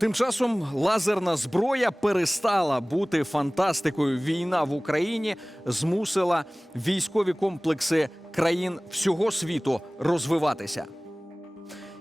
Тим часом лазерна зброя перестала бути фантастикою. Війна в Україні змусила військові комплекси країн всього світу розвиватися.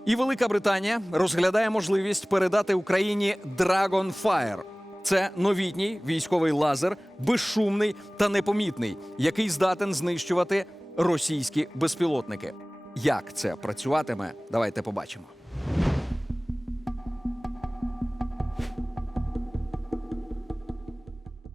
І Велика Британія розглядає можливість передати Україні Dragonfire. Це новітній військовий лазер, безшумний та непомітний, який здатен знищувати російські безпілотники. Як це працюватиме? Давайте побачимо.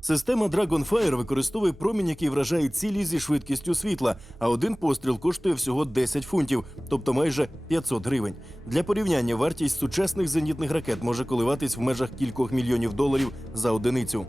Система Dragonfire використовує промінь, який вражає цілі зі швидкістю світла, а один постріл коштує всього 10 фунтів, тобто майже 500 гривень. Для порівняння вартість сучасних зенітних ракет може коливатись в межах кількох мільйонів доларів за одиницю.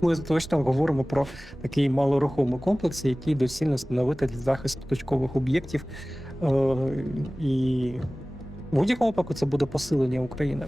Ми точно говоримо про такий малорухомий комплекс, який доцільно встановити для захисту точкових об'єктів. Е, І в будь-якому випадку це буде посилення України.